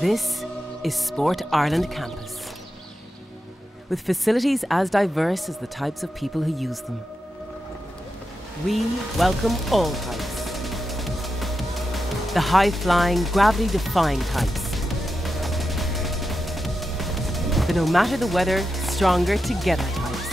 This is Sport Ireland Campus. With facilities as diverse as the types of people who use them. We welcome all types. The high flying, gravity defying types. The no matter the weather, stronger together types.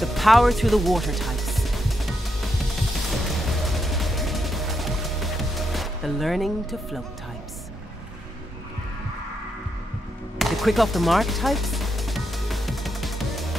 The power through the water types. The learning to float types. The quick off the mark types.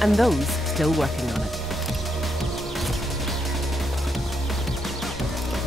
And those still working on it.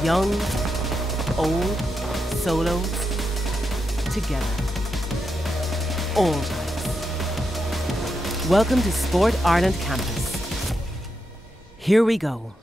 Young, old, solo, together. All types. Welcome to Sport Ireland Campus. Here we go.